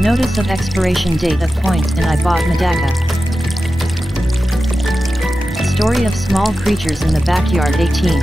Notice of expiration date of points and I bought Medaka. Story of small creatures in the backyard 18.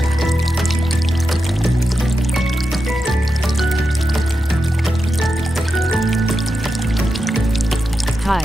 Hi,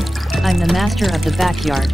I'm the master of the backyard.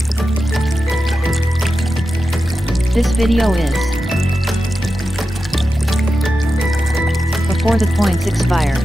This video is before the points expire.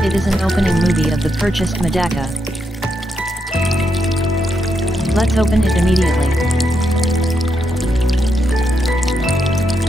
It is an opening movie of the purchased Medaka. Let's open it immediately.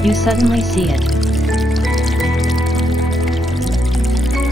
You suddenly see it.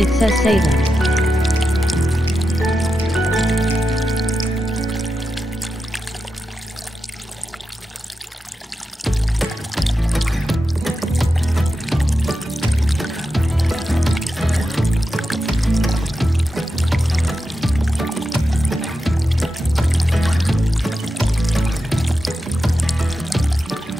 It says Satan.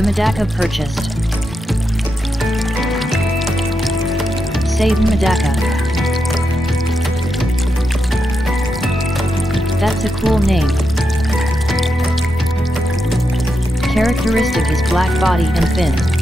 The Medaka purchased. Satan Medaka. That's a cool name. Characteristic is black body and fin.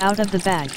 Out of the bag.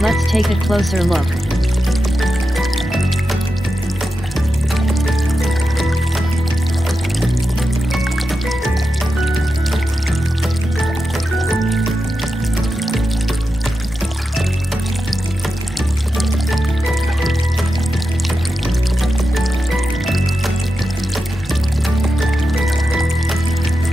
Let's take a closer look.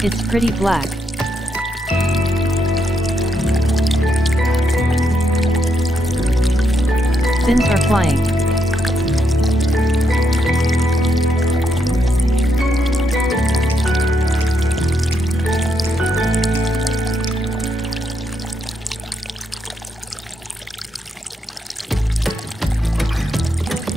It's pretty black. Fins are flying.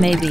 Maybe.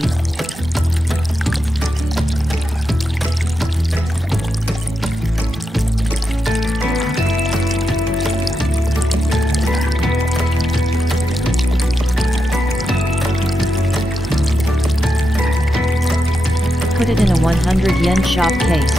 Put it in a 100 yen shop case.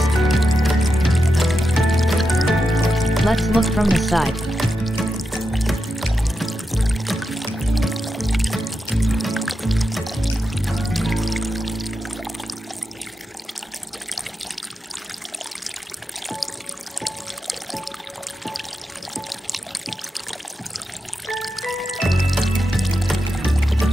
Let's look from the side.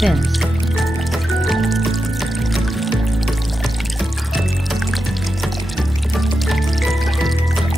Fins.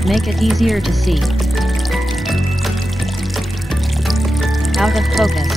Make it easier to see. Out of focus.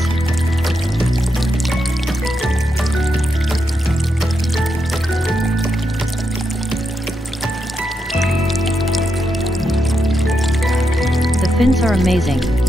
The fins are amazing.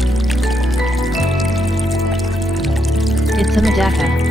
It's a Medaka.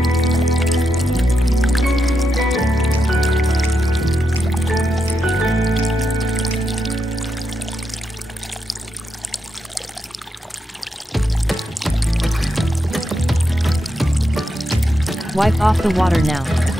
Wipe off the water now.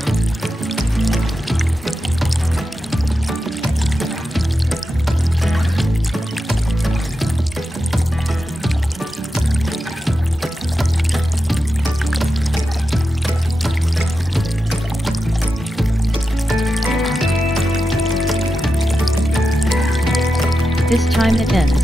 This time it ends.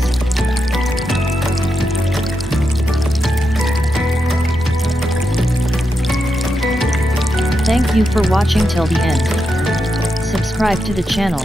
Thank you for watching till the end. Subscribe to the channel.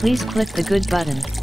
Please click the good button.